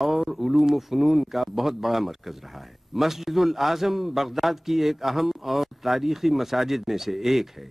और उलूम फ़नून का बहुत बड़ा मरकज़ रहा है। मस्जिद आज़म बगदाद की एक अहम और तारीख़ी मसाजिद में से एक है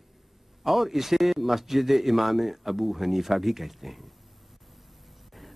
और इसे मस्जिद इमाम अबू हनीफा भी कहते हैं।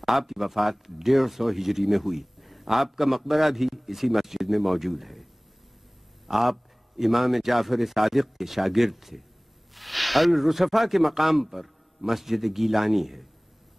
आपकी वफात डेढ़ सौ हिजरी में हुई। आपका मकबरा भी इसी मस्जिद में मौजूद है। आप इमाम जाफ़र सादिक के शागिर्द थे। अल रुसफ़ा के मकाम पर मस्जिद गीलानी है।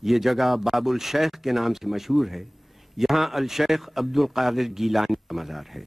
ये जगह बाबुल शेख के नाम से मशहूर है। यहाँ अलशेख अब्दुल कादिर गीलानी का मज़ार है।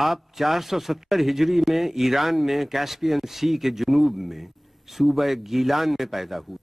आप 470 हिजरी में ईरान में, कैस्पियन सी के जनूब में सूबह गीलान में पैदा हुए।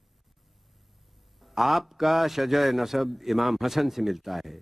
आपका शजर नसब इमाम हसन से मिलता है।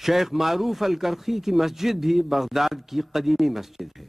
शेख मारूफ अल करखी की मस्जिद भी बगदाद की कदीमी मस्जिद है।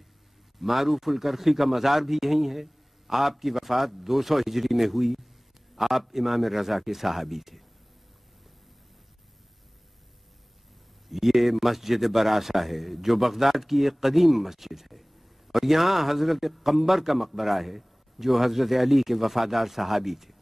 मारूफ अल करखी का मज़ार भी यहीं है। आपकी वफात 200 हिजरी में हुई। आप इमाम रजा के साहबी थे। ये मस्जिद बरासा है, जो बगदाद की एक कदीम मस्जिद है। और यहाँ हज़रत कंबर का मकबरा है, जो हज़रत अली के वफादार सहाबी थे।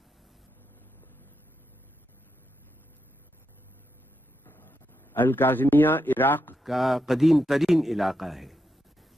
अल काजमिया इराक का कदीम तरीन इलाका है।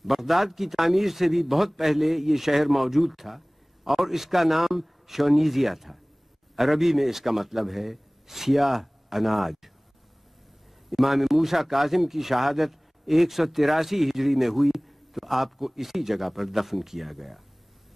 बगदाद की तामीर से भी बहुत पहले ये शहर मौजूद था, और इसका नाम शोनीजिया था। अरबी में इसका मतलब है सियाह अनाज। इमाम मूसा काजिम की शहादत एक सौ तिरासी हिजरी में हुई तो आपको इसी जगह पर दफन किया गया।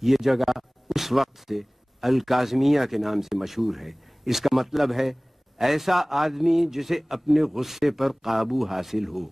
ये जगह उस वक्त से अल काजमिया के नाम से मशहूर है। इसका मतलब है, ऐसा आदमी जिसे अपने गुस्से पर काबू हासिल हो।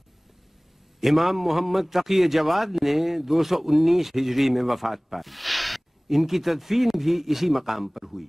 इमाम मोहम्मद तकी जवाद ने 219 हिजरी में वफात पाई। इनकी तदफीन भी इसी मकाम पर हुई।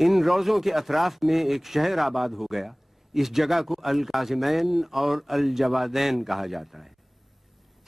इन रोज़ों के अतराफ में एक शहर आबाद हो गया। इस जगह को अल काजिमैन और अल जवादैन कहा जाता है।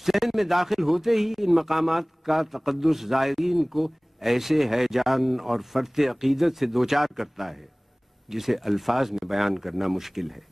सैन में दाखिल होते ही इन मकाम का तकदस ज़ायरीन को ऐसे हैजान और फ़र्त अकीदत से दो चार करता है, जिसे अल्फाज में बयान करना मुश्किल है।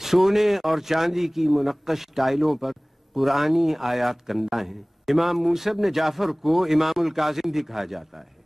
सोने और चांदी की मुनक्श टाइलों पर कुरानी आयात कंदा हैं। इमाम मूसब ने जाफ़र को इमामुल काजिम भी कहा जाता है।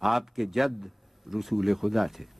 आपके जद रसूल खुदा थे।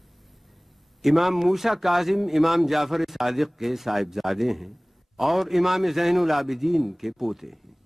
इमाम मूसा काजिम, इमाम जाफ़र सादिक के साहिबजादे हैं और इमाम जैनुल आबिदीन के पोते हैं।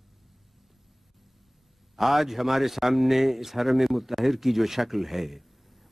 आज हमारे सामने इस हरम मुतहर की जो शक्ल है,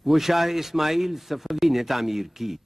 वो शाह इस्माइल सफदी ने तामीर की।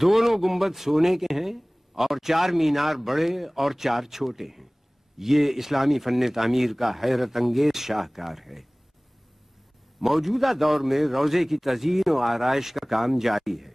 दोनों गुंबद सोने के हैं और चार मीनार बड़े और चार छोटे हैं। ये इस्लामी फन तामीर का हैरत अंगेज शाहकार है। मौजूदा दौर में रोज़े की तजीन और आरइश का काम जारी है।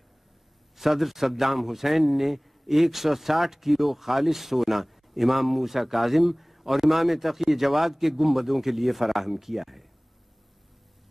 सदर सद्दाम हुसैन ने 160 किलो खालिश सोना इमाम मूसा काजिम और इमाम तकी जवाद के गुम्बदों के लिए फराहम किया है।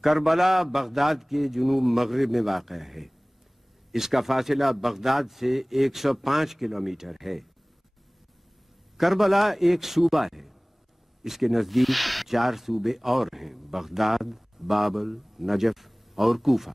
करबला बगदाद के जुनूब मगरब में वाक़ है। इसका फासला बगदाद से 105 किलोमीटर है। करबला एक सूबा है। इसके नज़दीक चार सूबे और हैं, बगदाद, बाबल, नजफ और कूफा।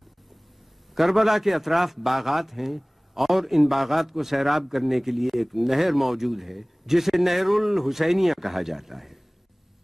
करबला के अतराफ बागात हैं और इन बागात को सैराब करने के लिए एक नहर मौजूद है, जिसे नहरुल हुसैनिया कहा जाता है।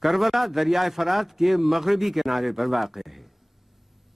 करबला दरियाए फरात के मगरबी किनारे पर वाक़ है।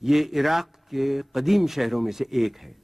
ये इराक के कदीम शहरों में से एक है।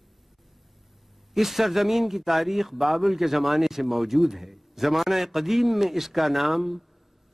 इस सरजमीन की तारीख बाबुल के ज़माने से मौजूद है। ज़माना कदीम में इसका नाम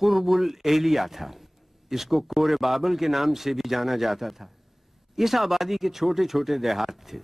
कुर्बुल एलिया था। इसको कोरे बाबल के नाम से भी जाना जाता था। इस आबादी के छोटे छोटे देहात थे।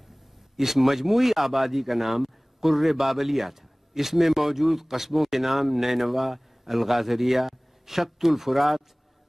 इस मजमुई आबादी का नाम कुर्र बाबलिया था। इसमें मौजूद कस्बों के नाम नैनवा, अलगाजरिया, शक्तुलफुरात,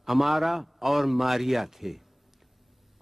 अमारा और मारिया थे।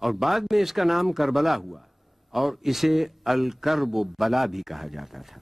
और बाद में इसका नाम करबला हुआ और इसे अलकरब बला भी कहा जाता था।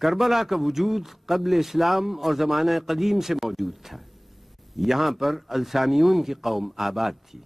करबला का वजूद कबल इस्लाम और ज़माना कदीम से मौजूद था। यहाँ पर अलसामियून की कौम आबाद थी।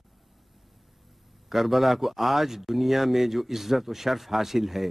करबला को आज दुनिया में जो इज़्ज़त व शर्फ हासिल है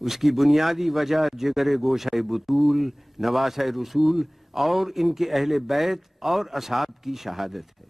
उसकी बुनियादी वजह जिगर गोशा बतूल नवास रसूल और इनके अहल बैत और असहाब की शहादत है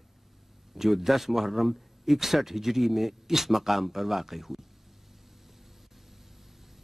जो दस मुहर्रम इकसठ हिजरी में इस मकाम पर वाक़ हुई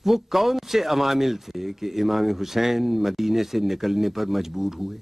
वो कौन से अवामिल थे कि इमाम हुसैन मदीने से निकलने पर मजबूर हुए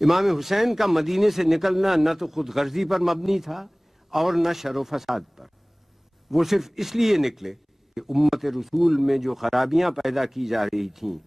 इमाम हुसैन का मदीने से निकलना न तो खुद गर्जी पर मबनी था और न शर फसाद पर। वो सिर्फ़ इसलिए निकले कि उम्मत रसूल में जो खराबियाँ पैदा की जा रही थीं,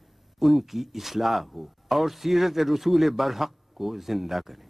उनकी इसलाह हो और सीरत रसूल बरहक को ज़िंदा करें।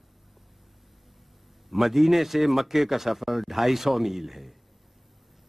मदीने से मक्के का सफ़र ढाई सौ मील है।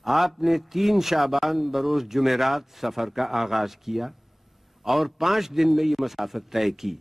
आपने तीन शाबान बरोज जुमेरात सफ़र का आगाज़ किया और पाँच दिन में ये मसाफत तय की।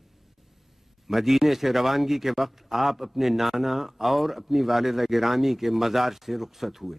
मदीने से रवानगी के वक्त आप अपने नाना और अपनी वालदा गिरामी के मज़ार से रुखसत हुए।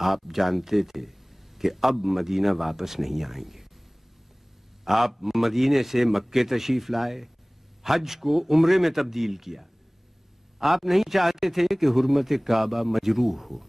आप जानते थे कि अब मदीना वापस नहीं आएँगे। आप मदीने से मक्के तशीफ लाए, हज को उम्रे में तब्दील किया। आप नहीं चाहते थे कि हुरमत काबा मजरूह हो।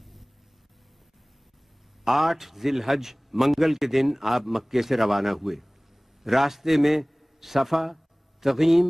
आठ जिल हज मंगल के दिन आप मक्के से रवाना हुए। रास्ते में सफ़ा तकीम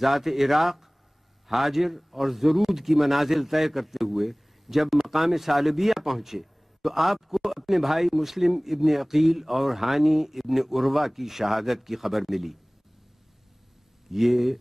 ज़ात इराक, हाजिर और ज़रूद की मनाजिल तय करते हुए जब मकाम सालबिया पहुँचे तो आपको अपने भाई मुस्लिम इबन अकील और हानी इबन उर्वा की शहादत की खबर मिली। ये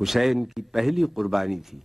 हुसैन की पहली कुर्बानी थी,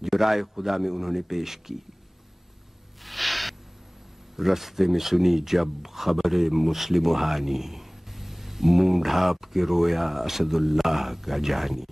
जो राय खुदा में उन्होंने पेश की। रस्ते में सुनी जब खबर मुस्लिम हानी। मुँह ढाप के रोया असदुल्लाह का जानी।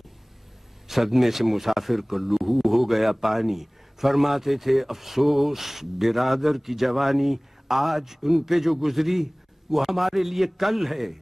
सदमे से मुसाफिर को लूहू हो गया पानी। फरमाते थे, अफसोस, बिरादर की जवानी, आज उन पे जो गुजरी, वो हमारे लिए कल है।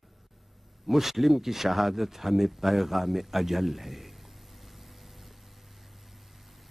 मुस्लिम की शहादत हमें पैगाम अजल है।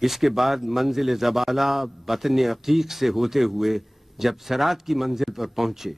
इसके बाद मंजिल जबाला बतन अकीक से होते हुए, जब सरात की मंजिल पर पहुँचे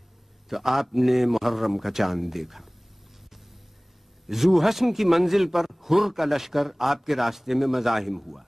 तो आपने मुहर्रम का चाँद देखा। जू हस्म की मंजिल पर हुर का लश्कर आपके रास्ते में मजाहिम हुआ।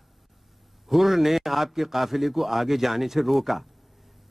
हुर ने आपके काफिले को आगे जाने से रोका।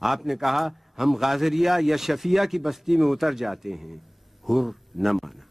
आपने कहा, हम गाजरिया या शफिया की बस्ती में उतर जाते हैं। हुर न माना।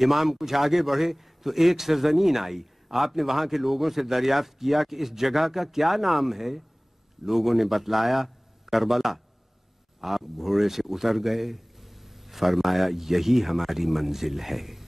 इमाम कुछ आगे बढ़े तो एक सरजमीन आई। आपने वहाँ के लोगों से दरियाफ्त किया कि इस जगह का क्या नाम है। लोगों ने बतलाया, करबला। आप घोड़े से उतर गए। फरमाया, यही हमारी मंजिल है।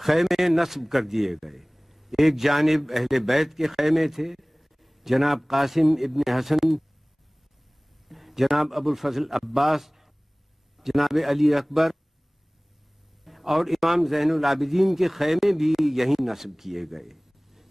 खैमे नस्ब कर दिए गए। एक जानब अहले बैत के खैमे थे। जनाब कासिम इबन हसन, जनाब अबुल फजल अब्बास, जनाब अली अकबर और इमाम जैनुल आबिदीन के खैमे भी यहीं नस्ब किए गए।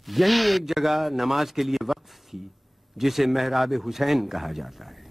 यहीं एक जगह नमाज़ के लिए वक्फ थी, जिसे महराब हुसैन कहा जाता है।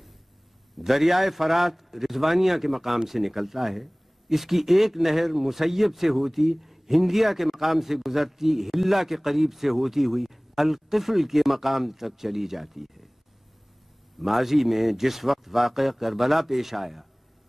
दरियाए फरात रिजवानिया के मकाम से निकलता है। इसकी एक नहर मुसैब से होती हिंदिया के मकाम से गुजरती, हिल्ला के करीब से होती हुई अलकफल के मकाम तक चली जाती है। माजी में जिस वक्त वाक़ करबला पेश आया,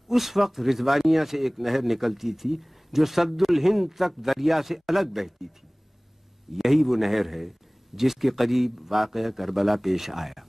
उस वक्त रिजवानिया से एक नहर निकलती थी, जो सद्दुल हिंद तक दरिया से अलग बहती थी। यही वो नहर है, जिसके करीब वाक़ करबला पेश आया।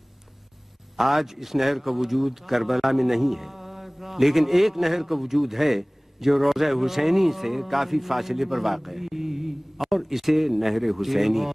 आज इस नहर का वजूद करबला में नहीं है, लेकिन एक नहर का वजूद है जो रोज़ हुसैनी से काफ़ी फासले पर वाक़ है। और इसे नहर हुसैनी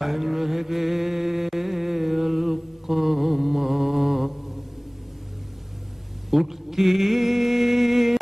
उठती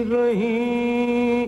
रही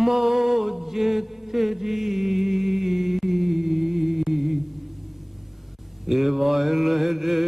मौज तेरी। ए नहरे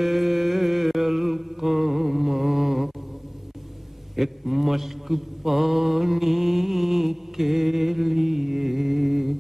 एक मश्क पानी के लिए।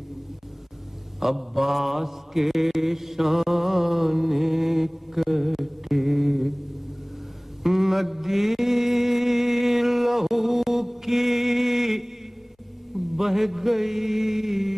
अब्बास के शान कटे। नदी लहू की बह गई।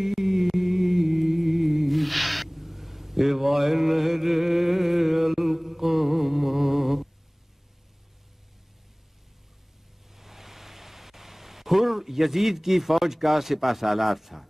यजीद की फौज का सिपा सालार था।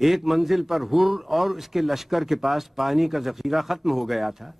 एक मंजिल पर हुर और उसके लश्कर के पास पानी का जखीरा खत्म हो गया था।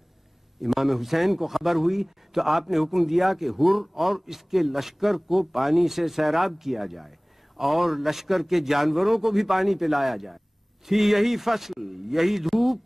इमाम हुसैन को खबर हुई तो आपने हुक्म दिया कि हुर और इसके लश्कर को पानी से सैराब किया जाए और लश्कर के जानवरों को भी पानी पिलाया जाए। थी यही फ़सल, यही धूप,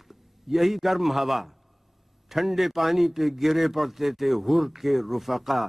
यही गर्म हवा। ठंडे पानी पे गिरे पड़ते थे हुर के रुफका।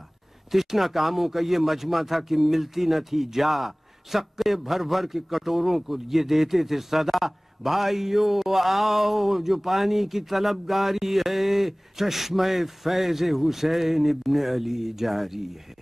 तिश्ना कामों का ये मजमा था कि मिलती न थी जा। सक्के भर भर के कटोरों को ये देते थे सदा। भाइयों, आओ, जो पानी की तलबगारी है, चश्मे फैज हुसैन इब्न अली जारी है।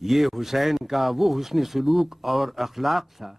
ये हुसैन का वो हुस्न सलूक और अखलाक था,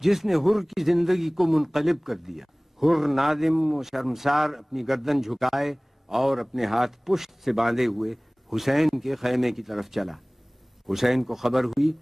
जिसने हुर की ज़िंदगी को मुनकलब कर दिया। हुर नादिम व शर्मसार अपनी गर्दन झुकाए और अपने हाथ पुष्ट से बांधे हुए हुसैन के खैमे की तरफ़ चला। हुसैन को खबर हुई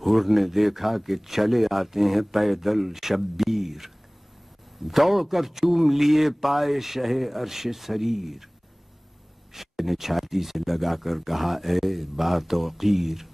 हुर ने देखा कि चले आते हैं पैदल शब्बीर। दौड़कर चूम लिए पाए शहे अर्श शरीर ने छाती से लगाकर कहा, ए बातौकीर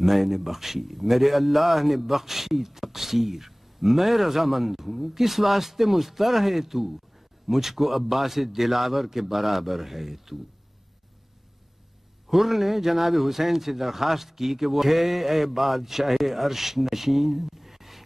मैंने बख्शी, मेरे अल्लाह ने बख्शी तकसीर। मैं रजामंद हूँ, किस वास्ते मुस्तर है तू? मुझको अब्बास दिलावर के बराबर है तू। हुर ने जनाब हुसैन से दरखास्त की कि वो, है ए बादशाह अर्श नशीन,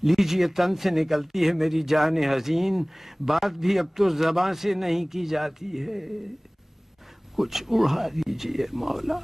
लीजिए तन से निकलती है मेरी जान हसीन, बात भी अब तो जबान से नहीं की जाती है। कुछ उड़ा दीजिए मौला,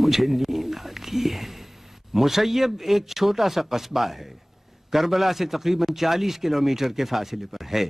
मुझे नींद आती है। मुसैब एक छोटा सा कस्बा है, करबला से तकरीबन 40 किलोमीटर के फासले पर है।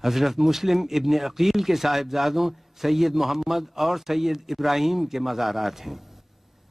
हज़रत मुस्लिम इब्न अकील के साहिबजादों सैयद मोहम्मद और सैयद इब्राहिम के मज़ारात हैं।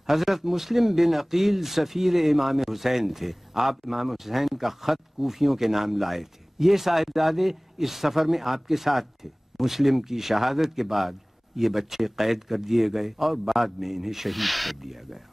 हज़रत मुस्लिम बिन अकील सफ़ीर इमाम हुसैन थे। आप इमाम हुसैन का ख़त कूफियों के नाम लाए थे। ये साहिबजादे इस सफ़र में आपके साथ थे। मुस्लिम की शहादत के बाद ये बच्चे कैद कर दिए गए और बाद में इन्हें शहीद कर दिया गया।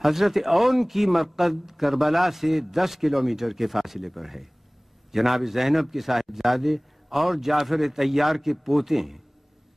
हज़रत ओन की मरकज करबला से दस किलोमीटर के फासले पर है। जनाब जैनब के साहिबजादे और जाफ़र तैयार के पोते हैं।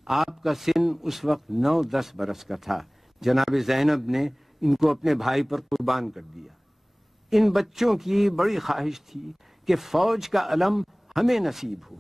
आपका सिन उस वक्त नौ दस बरस का था। जनाब जैनब ने इनको अपने भाई पर कुर्बान कर दिया। इन बच्चों की बड़ी ख्वाहिश थी कि फौज का अलम हमें नसीब हो।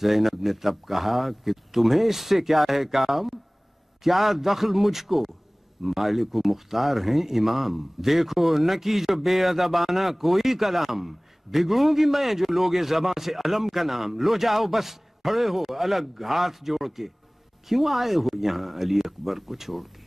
जैनब ने तब कहा कि तुम्हें इससे क्या है काम? क्या दखल मुझको? मालिक मुख्तार हैं इमाम। देखो, न की जो बेअदबाना कोई कलाम। बिगड़ूँगी मैं जो लोग जबान से अलम का नाम। लो जाओ बस। खड़े हो, अलग हाथ जोड़ के। क्यों आए हो यहाँ अली अकबर को छोड़ के?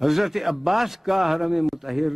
हज़रत अब्बास का हरम मुतहर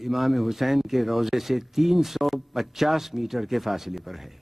इमाम हुसैन के रोज़े से 350 मीटर के फासले पर है।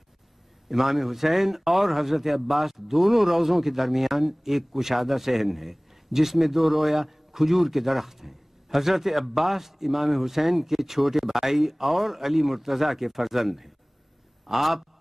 इमाम हुसैन और हज़रत अब्बास दोनों रोज़ों के दरमियान एक कुशादा सहन है, जिसमें दो रोया खजूर के दरख्त हैं। हज़रत अब्बास इमाम हुसैन के छोटे भाई और अली मुर्तज़ा के फर्जंद हैं।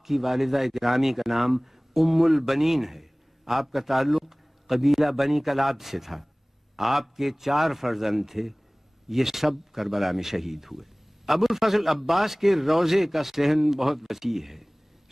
आपकी वालिदा ग्रामी का नाम उम्मुल बनीन है। आपका ताल्लुक कबीला बनी कलाब से था। आपके चार फर्जंद थे। ये सब करबला में शहीद हुए। अबुल फजल अब्बास के रोज़े का सहन बहुत वसी है।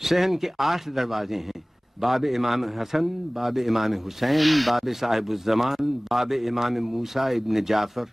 सहन के आठ दरवाजे हैं। बाब इमाम हसन, बाब इमाम हुसैन, बाब साहिबुज़मान बाब इमाम मूसा इब्न जाफ़र।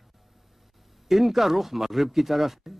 इनका रुख मगरब की तरफ़ है।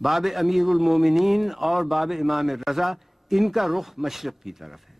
बाब अमीरमिन और बाब इमाम रज़ा इनका रुख मशरक़ की तरफ़ है।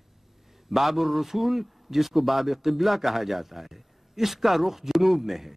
बाबुर रसूल जिसको बाब किबला कहा जाता है इसका रुख जुनूब में है।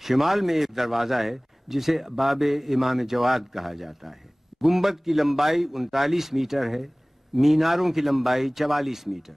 शिमाल में एक दरवाज़ा है जिसे बाब इमाम जवाद कहा जाता है। गुंबद की लंबाई उनतालीस मीटर है मीनारों की लंबाई चवालीस मीटर।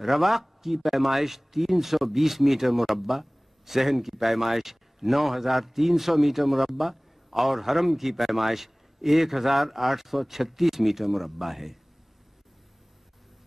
रवाक की पैमाइश 320 मीटर मुरबा सहन की पैमाइश 9,300 मीटर मुरबा और हरम की पैमाइश 1,836 मीटर मुरबा है।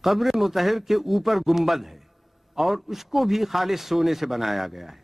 कब्र मुतहर के ऊपर गुंबद है और उसको भी खालिश सोने से बनाया गया है।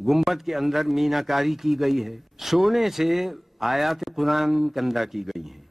गुंबद के अंदर मीनाकारी की गई है। सोने से आयात कुरान कंदा की गई है।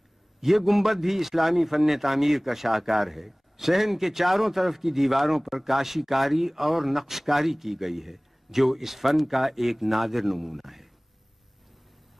ये गुंबद भी इस्लामी फन तामीर का शाहकार है। सहन के चारों तरफ़ की दीवारों पर काशीकारी और नक्शकारी की गई है, जो इस फन का एक नादिर नमूना है।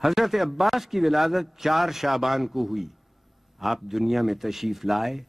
हज़रत अब्बास की विलादत चार शाबान को हुई। आप दुनिया में तशरीफ़ लाए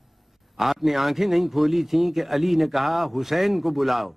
आपने आँखें नहीं खोली थीं कि अली ने कहा, हुसैन को बुलाओ।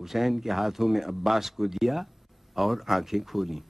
हुसैन के हाथों में अब्बास को दिया और आँखें खोली।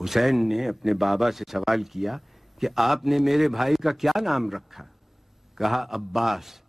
हुसैन ने अपने बाबा से सवाल किया कि आपने मेरे भाई का क्या नाम रखा? कहा, अब्बास।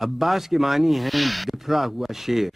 अब्बास के मानी हैं बिफरा हुआ शेर।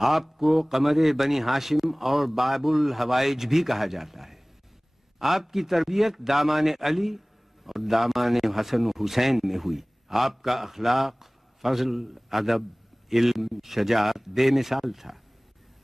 आपको कमर बनी हाशिम और बाबुल हवाइज भी कहा जाता है। आपकी तरबियत दामान अली और दामान हसन हुसैन में हुई। आपका अखलाक, फजल, अदब, इल्म, शजात बेमिसाल था।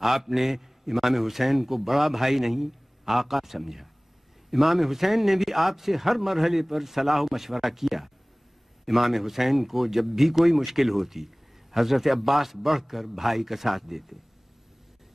आपने इमाम हुसैन को बड़ा भाई नहीं, आका समझा। इमाम हुसैन ने भी आपसे हर मरहले पर सलाह मशवरा किया। इमाम हुसैन को जब भी कोई मुश्किल होती, हज़रत अब्बास बढ़कर भाई का साथ देते।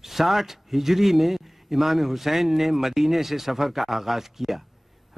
साठ हिजरी में इमाम हुसैन ने मदीने से सफ़र का आगाज़ किया।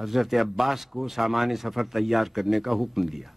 हज़रत अब्बास को सामान सफ़र तैयार करने का हुक्म दिया।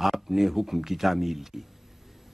आपने हुक्म की तामील की।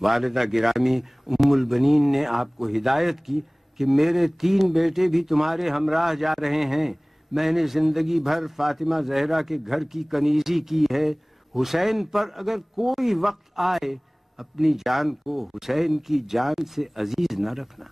वालदा गिरामी उम्मुल बनीन ने आपको हिदायत की कि मेरे तीन बेटे भी तुम्हारे हमराह जा रहे हैं। मैंने ज़िंदगी भर फातिमा जहरा के घर की कनीजी की है। हुसैन पर अगर कोई वक्त आए, अपनी जान को हुसैन की जान से अज़ीज़ न रखना।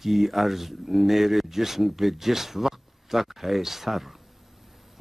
कि अर्ज़ मेरे जिस्म पे जिस वक्त तक है सर।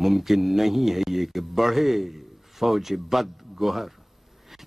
मुमकिन नहीं है ये कि बढ़े फौज बद गोहर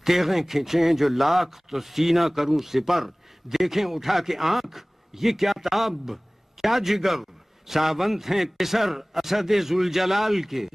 तेगे खींचे जो लाख तो सीना करूँ सिपर। देखें उठा के आँख, ये क्या ताब, क्या जिगर। सावंत हैं पिसर असद जुलजलाल के।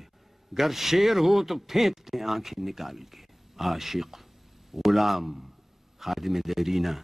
गर शेर हो तो फेंकते आँखें निकाल के। आशिक, गुलाम, खादिम देरीना,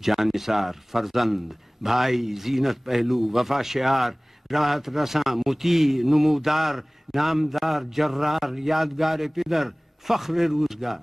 जानिसार, फरजंद, भाई, जीनत पहलू, वफा शार राहत रसा मुती नमूदार, नामदार, जर्रार, यादगार पिदर फख्र, रोज़गार।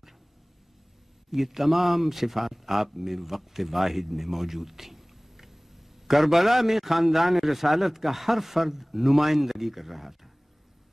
ये तमाम सिफात आप में वक्त वाहिद में मौजूद थी। करबला में खानदान रसालत का हर फर्द नुमाइंदगी कर रहा था।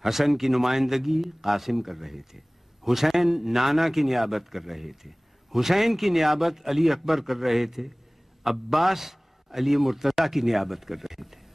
हसन की नुमाइंदगी कासिम कर रहे थे। हुसैन नाना की नियाबत कर रहे थे। हुसैन की नियाबत अली अकबर कर रहे थे। अब्बास अली मुर्तजा की नियाबत कर रहे थे।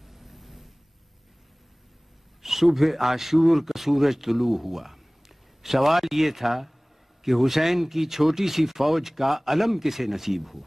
सुबह आशूर का सूरज तुलू हुआ। सवाल ये था कि हुसैन की छोटी सी फौज का अलम किसे नसीब हो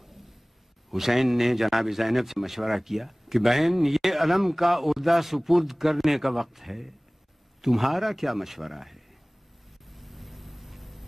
हुसैन ने जनाब जैनब से मशवरा किया कि बहन, ये अलम का उर्दा सुपुर्द करने का वक्त है। तुम्हारा क्या मशवरा है?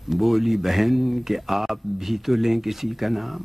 बोली बहन कि आप भी तो लें किसी का नाम।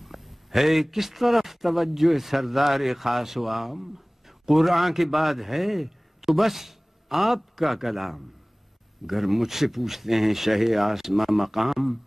है किस तरफ़ तवज्जो सरदार खास आम कुरान के बाद है तो बस आपका कलाम। गर मुझसे पूछते हैं शहे आसमा मकाम,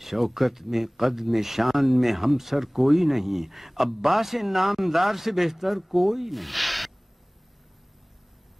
शौकत में, कद में, शान में हम सर कोई नहीं, अब्बास नामदार से बेहतर कोई नहीं।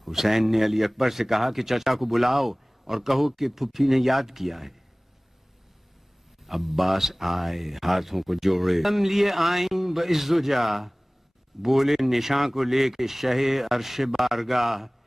हुसैन ने अली अकबर से कहा कि चचा को बुलाओ और कहो कि फुफी ने याद किया है। अब्बास आए, हाथों को जोड़े। हम लिए बजा बोले निशान को लेके शहे अरश बारगाह।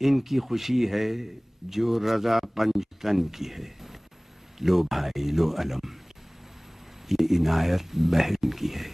इनकी खुशी है जो रजा पंचतन की है। लो भाई, लो अलम, ये इनायत बहन की है।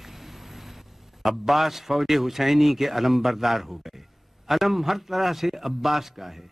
अब्बास फौज हुसैनी के अलम बरदार हो गए। अलम हर तरह से अब्बास का है।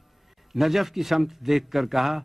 नजफ की समत देखकर कहा,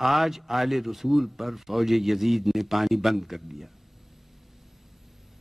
आज आले रसूल पर फौज यजीद ने पानी बंद कर दिया।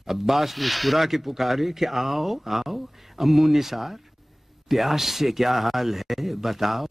अब्बास मुस्कुरा के पुकारे कि आओ आओ, अम्मू निसार प्यास से क्या हाल है, बताओ।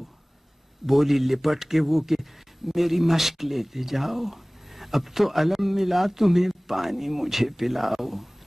बोली लिपट के वो कि मेरी मश्क लेते जाओ। अब तो अलम मिला तुम्हें, पानी मुझे पिलाओ।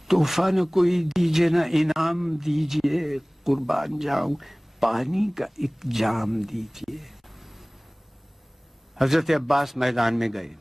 तोहफा न कोई दीजिए, न इनाम दीजिए, कुर्बान जाऊँ, पानी का एक जाम दीजिए। हज़रत अब्बास मैदान में गए,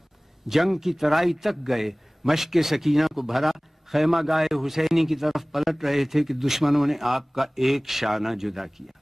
जंग की तराई तक गए, मश्क सकीना को भरा खैमा गाय हुसैनी की तरफ़ पलट रहे थे कि दुश्मनों ने आपका एक शाना जुदा किया।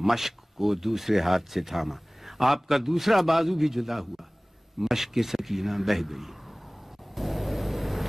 मश्क को दूसरे हाथ से थामा। आपका दूसरा बाजू भी जुदा हुआ। मश्क की सकीना बह गई।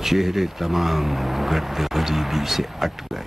चेहरे तमाम गर्द गरीबी से अट गए।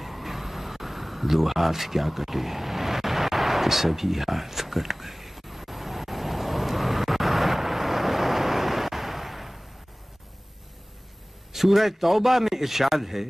दो हाथ क्या कटे सभी हाथ कट गए। सूरह तौबा में इरशाद है,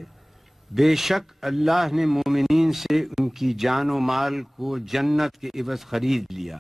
बेशक अल्लाह ने मोमिनीन से उनकी जान माल को जन्नत के इवज खरीद लिया।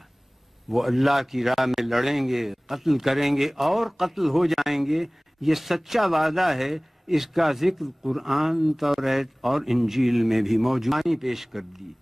वो अल्लाह की राह में लड़ेंगे, कत्ल करेंगे और कत्ल हो जाएँगे। ये सच्चा वादा है, इसका ज़िक्र कुरान, तौरत और इंजील में भी मौजूदानी पेश कर दी,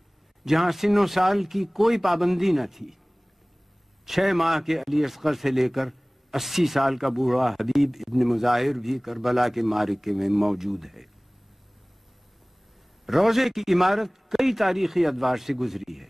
जहाँ सिनो साल की कोई पाबंदी न थी। छह माह के अली असगर से लेकर अस्सी साल का बूढ़ा हबीब इब्न मुजाहिर भी करबला के मारिके में मौजूद है। रोज़े की इमारत कई तारीखी अदवार से गुजरी है।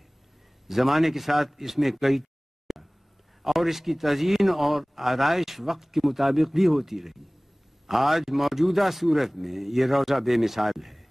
जमाने के साथ इसमें कई और इसकी तजीन और आरइश वक्त के मुताबिक भी होती रही। आज मौजूदा सूरत में ये रोज़ा बेमिसाल है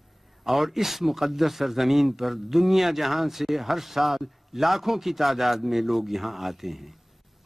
और इस मुकदस सरजमीन पर दुनिया जहाँ से हर साल लाखों की तादाद में लोग यहाँ आते हैं।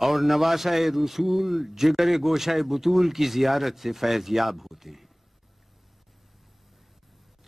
और नवासा रसूल, जिगर गोशा बतूल की जियारत से फैज याब होते हैं।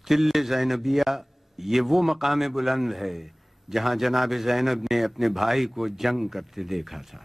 तिल जैनबिया, ये वो मकाम बुलंद है, जहाँ जनाब जैनब ने अपने भाई को जंग करते देखा था।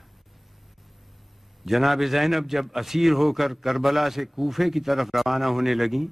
जनाब जैनब जब असीर होकर करबला से कूफे की तरफ़ रवाना होने लगी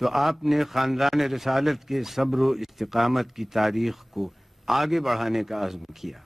तो आपने ख़ानदान रसालत के सब्र इस्तकामत की तारीख को आगे बढ़ाने का आज़म किया।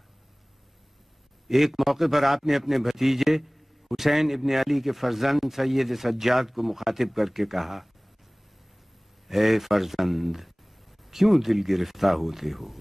एक मौके पर आपने अपने भतीजे हुसैन इबन अली के फर्जंद सैयद सज्जाद को मुखातिब करके कहा ए फर्जंद, क्यों दिल गिरफ्ता होते हो?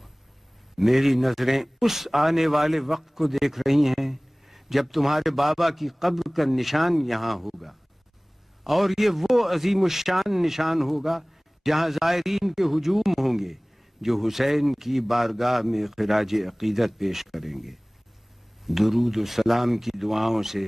मेरी नज़रें उस आने वाले वक्त को देख रही हैं, जब तुम्हारे बाबा की कब्र का निशान यहाँ होगा। और ये वो अजीम शान निशान होगा, जहाँ जायरीन के हजूम होंगे, जो हुसैन की बारगाह में खराज अकीदत पेश करेंगे। दरूद सलाम की दुआओं से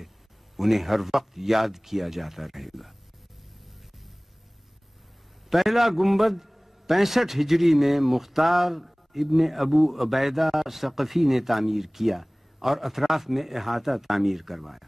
उन्हें हर वक्त याद किया जाता रहेगा। पहला गुंबद पैंसठ हिजरी में मुख्तार इब्न अबू अबैदा सक़फ़ी ने तामीर किया और अतराफ में अहाता तामीर करवाया।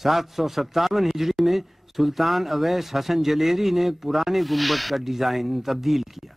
सात सौ सत्तावन हिजरी में सुल्तान अवैस हसन जलेरी ने पुराने गुंबद का डिज़ाइन तब्दील किया।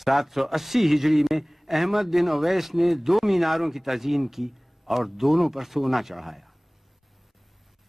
780 हिजरी में अहमद बिन अवैस ने दो मीनारों की तजीन की और दोनों पर सोना चढ़ाया।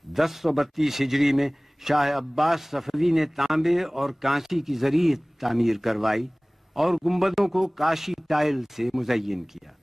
दस सौ बत्तीस हिजरी में शाह अब्बास सफवी ने तांबे और कांसी की ज़रिए तामीर करवाई और गुम्बदों को काशी टाइल से मुजयन किया।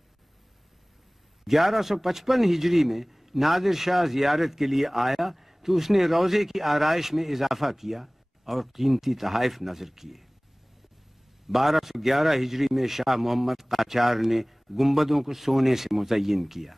1155 हिजरी में नादिर शाह जियारत के लिए आया तो उसने रोज़े की आरइश में इजाफा किया और कीमती तहाइफ नज़र किए। 1211 हिजरी में शाह मोहम्मद काचार ने गुम्बदों को सोने से मुतयन किया।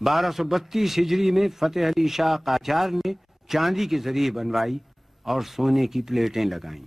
1232 हिजरी में फतेह अली शाह काचार ने चांदी के ज़रिए बनवाई और सोने की प्लेटें लगाईं।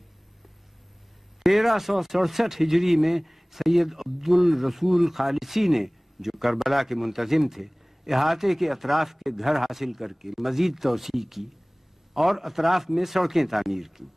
तेरह सौ सड़सठ हिजरी में सैयद अब्दुल रसूल खालिसी ने, जो करबला के मुंतजिम थे अहाते के अतराफ के घर हासिल करके मजीद तोसी की और अतराफ में सड़कें तामीर की।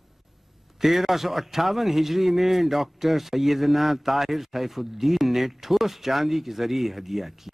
तेरह हिजरी में डॉक्टर सैदना ताहिर सैफुद्दीन ने ठोस चांदी के ज़रिए हदिया की।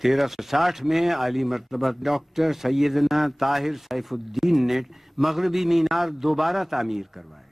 तेरह सौ साठ में आली मरतबा डॉक्टर सैदना ताहिर सैफुद्दीन ने मगरबी मीनार दोबारा तामीर करवाए।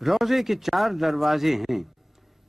रोज़े के चार दरवाजे हैं।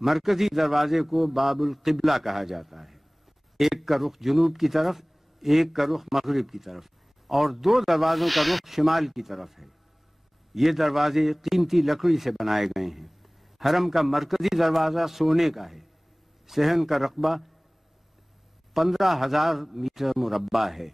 मरकजी दरवाजे को बाबुल किबला कहा जाता है। एक का रुख जुनूब की तरफ़, एक का रुख मगरब की तरफ़ और दो दरवाजों का रुख शिमाल की तरफ़ है। ये दरवाजे कीमती लकड़ी से बनाए गए हैं। हरम का मरकजी दरवाज़ा सोने का है। सहन का रकबा पंद्रह हज़ार मीटर मुरबा है।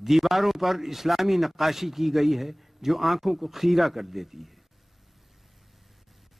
दीवारों पर इस्लामी नक्काशी की गई है, जो आँखों को खीरा कर देती है।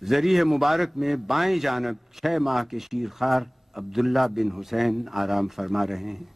ज़रिए मुबारक में बाएँ जानब छह माह के शीर खार अब्दुल्ला बिन हुसैन आराम फरमा रहे हैं,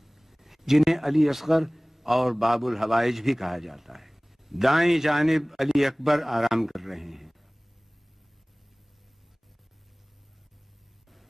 जिन्हें अली असगर और बाबुल हवाइज भी कहा जाता है। दाएँ जानब अली अकबर आराम कर रहे हैं।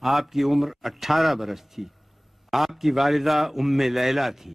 आपकी उम्र 18 बरस थी। आपकी वालदा उम्म लैला थी।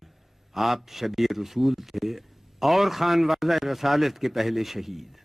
आप शबी रसूल थे और खान खानवाजा रसालत के पहले शहीद।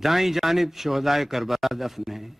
दाई जानब शहदाय करबला दफन है।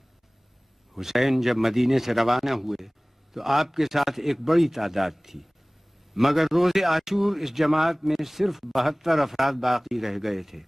हुसैन जब मदीने से रवाना हुए तो आपके साथ एक बड़ी तादाद थी। मगर रोज़ आशूर इस जमात में सिर्फ़ बहत्तर अफराद बाकी रह गए थे।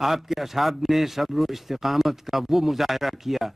आपके असहाब ने सब्र इस्तकामत का वो मुजाहरा किया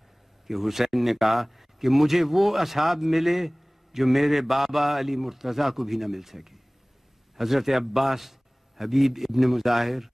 कि हुसैन ने कहा कि मुझे वो असहाब मिले जो मेरे बाबा अली मुर्तज़ा को भी न मिल सके। हज़रत अब्बास, हबीब इब्न मुजाहिर,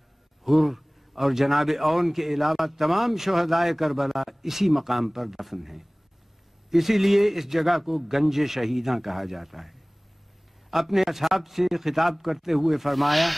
हुर और जनाब ओन के अलावा तमाम शहदाय करबला इसी मकाम पर दफन हैं। इसीलिए इस जगह को गंज शहीदा कहा जाता है। अपने असहाब से खिताब करते हुए फरमाया,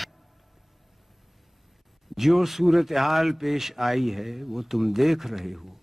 जो सूरत हाल पेश आई है, वो तुम देख रहे हो।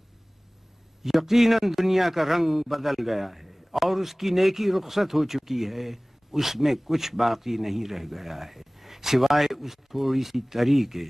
यकीनन दुनिया का रंग बदल गया है और उसकी नेकी रुखसत हो चुकी है। उसमें कुछ बाकी नहीं रह गया है। सिवाय उस थोड़ी सी तरीके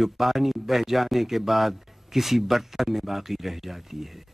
जो पानी बह जाने के बाद किसी बर्तन में बाकी रह जाती है।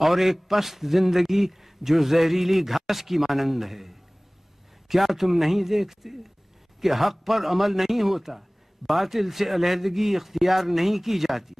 और एक पस्त ज़िंदगी जो जहरीली घास की मानंद है। क्या तुम नहीं देखते कि हक पर अमल नहीं होता? बातिल से अलहदगी इख्तियार नहीं की जाती।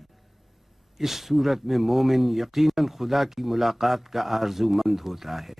इस सूरत में मोमिन यकीनन खुदा की मुलाकात का आरजूमंद होता है।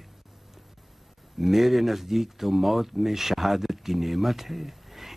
मेरे नज़दीक तो मौत में शहादत की नेमत है।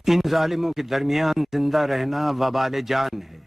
इन जालिमों के दरमियान ज़िंदा रहना वबाल जान है।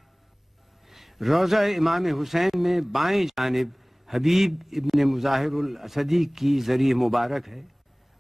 रोज़ा इमाम हुसैन में बाएँ जानब हबीब इब्न मुजाहिर असदी की ज़रिए मुबारक है।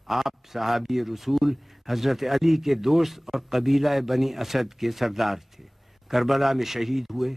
आप, सहाबी रसूल, हज़रत अली के दोस्त और कबीला बनी असद के सरदार थे। करबला में शहीद हुए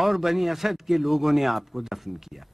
और बनी असद के लोगों ने आपको दफन किया।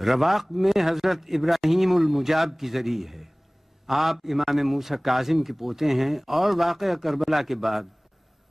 रवाक में हज़रत इब्राहिम मुजाब की ज़रिए है। आप इमाम मूसा काजिम के पोते हैं और वाक़ करबला के बाद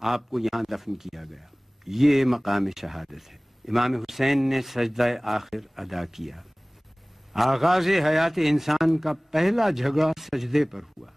आपको यहाँ दफन किया गया। ये मकाम शहादत है। इमाम हुसैन ने सजदा आखिर अदा किया। आगाज़ हयात इंसान का पहला झगड़ा सजदे पर हुआ।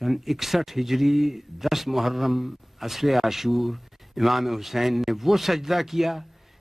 सन इकसठ हिजरी दस मुहर्रम असर आशूर इमाम हुसैन ने वो सजदा किया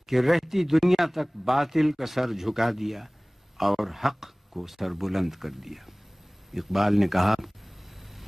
कि रहती दुनिया तक बातिल का सर झुका दिया और हक को सर बुलंद कर दिया। इकबाल ने कहा,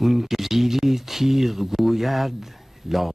उनकी जीरी थी गोयाद ला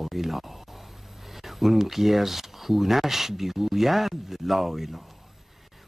उनकी खूनश भी गोयाद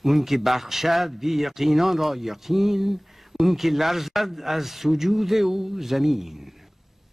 ला उनकी बख्शात भी यकीनों रा यकीन उनकी लर्जद अज सुजूद ज़मीन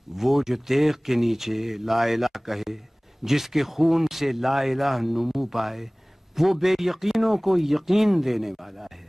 वो जो तेग के नीचे लाइला कहे जिसके खून से लाइला नुमू पाए वो बेयकीनों को यकीन देने वाला है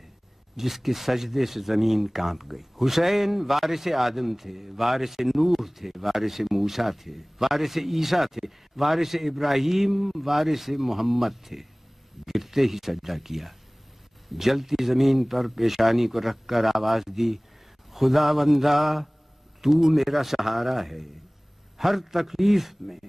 जिसके सजदे से ज़मीन काँप गई हुसैन वारिस आदम थे वारिस नूह थे वारिस मूसा थे वारिस ईसा थे वारिस इब्राहिम वारिस मोहम्मद थे गिरते ही सज्जा किया जलती ज़मीन पर पेशानी को रखकर आवाज़ दी खुदा बंदा तू मेरा सहारा है। हर तकलीफ़ में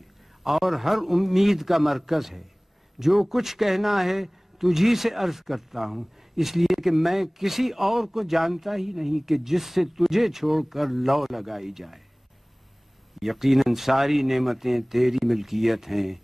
और हर उम्मीद का मरकज है। जो कुछ कहना है, तुझी से अर्ज़ करता हूँ। इसलिए कि मैं किसी और को जानता ही नहीं कि जिससे तुझे छोड़कर लौ लगाई जाए। यकीनन सारी नेमतें तेरी मिल्कियत हैं।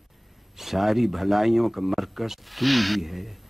सारी भलाइयों का मरकज तू ही है।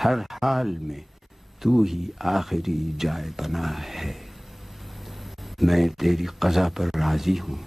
हर हाल में तू ही आखिरी जाय बना है। मैं तेरी कजा पर राज़ी हूँ,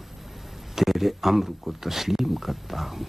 तेरे अम्र को तस्लीम करता हूँ,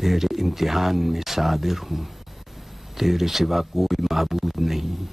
तेरे इम्तिहान में साबिर हूँ, तेरे सिवा कोई महबूद नहीं।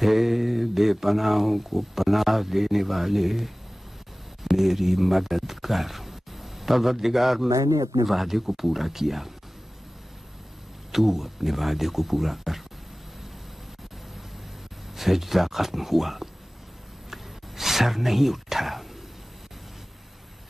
हे बेपनाहों को पनाह देने वाले, मेरी मदद कर। परवरदिगार, मैंने अपने वादे को पूरा किया। तू अपने वादे को पूरा कर। सजदा खत्म हुआ। सर नहीं उठा।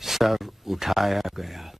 सर उठाया गया।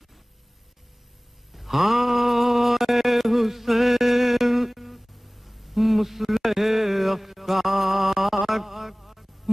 हाय हुसैन, मुसलह अफकार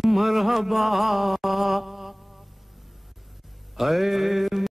मरहबा। ऐ